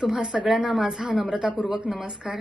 तुम्हा सगळ्यांना माझा नम्रतापूर्वक नमस्कार.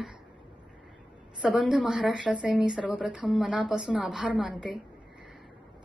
सबंध महाराष्ट्राचे मी सर्वप्रथम मनापासून आभार मानते.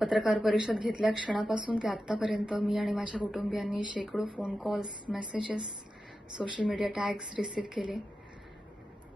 पत्रकार परिषद घेतल्या क्षणापासून ते आतापर्यंत मी आणि माझ्या कुटुंबियांनी शेकडो phone calls messages social media tags receive केले.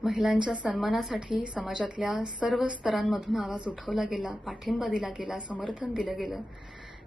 महिलांच्या सन्मानासाठी समाजातल्या सर्व स्तरांमधून आवाज उठवला गेला पाठिंबा दिला गेला समर्थन दिलं गेलं.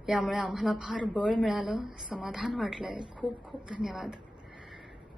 यामुळे आम्हाला फार बळ मिळालं समाधान वाटलंय. खूप खूप धन्यवाद.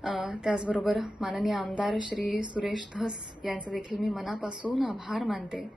त्याचबरोबर माननीय आमदार श्री सुरेश धस यांचे देखील मी मनापासून आभार मानते.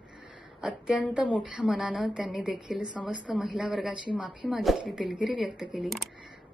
अत्यंत मोठ्या मनानं त्यांनी देखील समस्त महिला वर्गाची माफी मागितली दिलगिरी व्यक्त केली.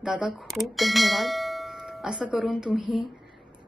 दादा खूप धन्यवाद. असं करून तुम्ही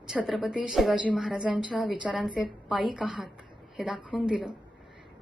छत्रपती शिवाजी महाराजांच्या विचारांचे पायीक आहात हे दाखवून दिलं.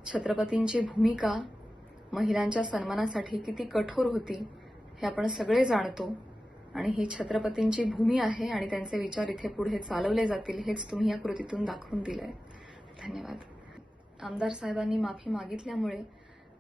छत्रपतींची भूमिका महिलांच्या सन्मानासाठी किती कठोर होती हे आपण सगळे जाणतो. आणि ही छत्रपतींची भूमी आहे आणि त्यांचे विचार इथे पुढे चालवले जातील हेच तुम्ही या कृतीतून दाखवून दिलंय. धन्यवाद. आमदार साहेबांनी माफी मागितल्यामुळे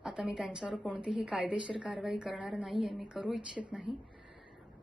आता मी त्यांच्यावर कोणतीही कायदेशीर कारवाई करणार नाही आहे मी करू इच्छित नाही.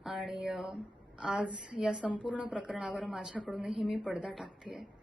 आणि आज या संपूर्ण प्रकरणावर माझ्याकडूनही मी पडदा टाकते आहे